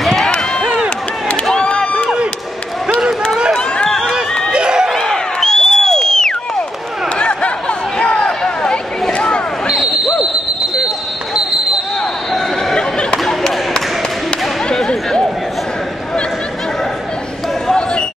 Yeah.